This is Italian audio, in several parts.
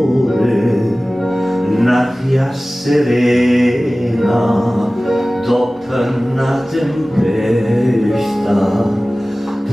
sole, un'aria serena dopo una tempesta,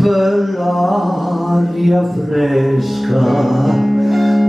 per l'aria fresca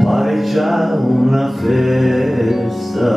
pare già una festa,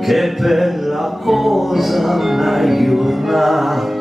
che per la cosa una giornata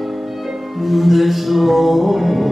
di sole.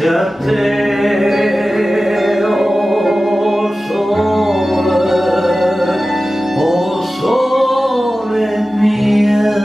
Fronte te oh sole oh sole mio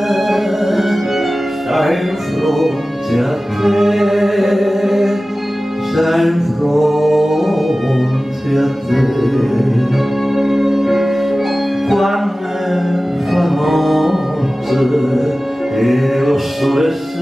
stai te stai te. Quando fa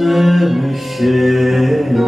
ne scende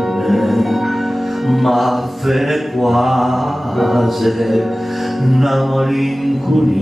ma fe quasi una malinconia.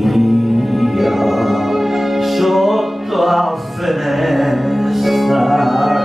Sotto la finestra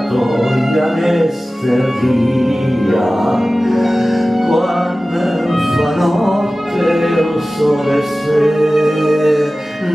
toglianeste via. Quando fa notte lo sole se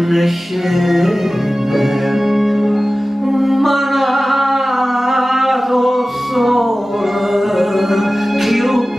ne scende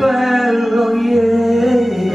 bello ieri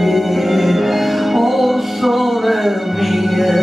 oh sole mia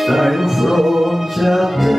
stai in fronte a te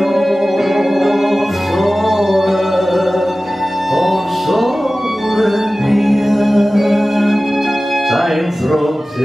oh sole oh sole mia stai in fronte